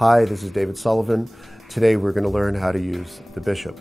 Hi, this is David Sullivan. Today we're going to learn how to use the bishop.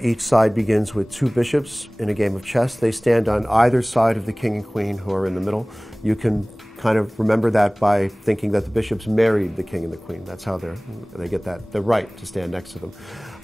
Each side begins with two bishops in a game of chess. They stand on either side of the king and queen who are in the middle. You can kind of remember that by thinking that the bishops married the king and the queen. That's how they they get that the right to stand next to them.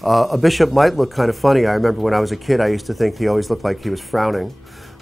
Uh, a bishop might look kind of funny. I remember when I was a kid, I used to think he always looked like he was frowning,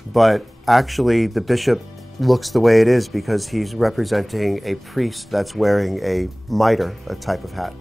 but actually the bishop looks the way it is because he's representing a priest that's wearing a mitre, a type of hat.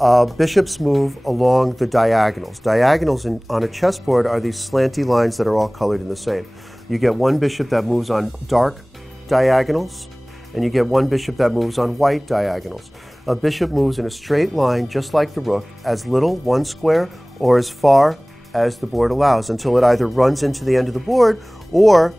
Uh, bishops move along the diagonals. Diagonals in, on a chessboard are these slanty lines that are all colored in the same. You get one bishop that moves on dark diagonals, and you get one bishop that moves on white diagonals. A bishop moves in a straight line, just like the rook, as little, one square, or as far as the board allows, until it either runs into the end of the board or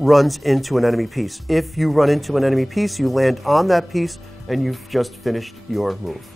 runs into an enemy piece. If you run into an enemy piece, you land on that piece and you've just finished your move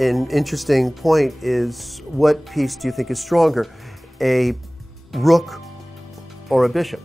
an interesting point is what piece do you think is stronger, a rook or a bishop?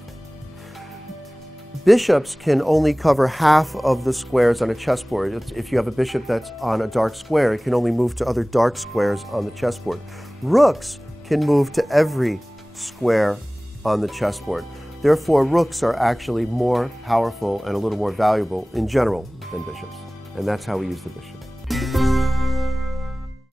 Bishops can only cover half of the squares on a chessboard. If you have a bishop that's on a dark square, it can only move to other dark squares on the chessboard. Rooks can move to every square on the chessboard. Therefore, rooks are actually more powerful and a little more valuable in general than bishops. And that's how we use the bishop.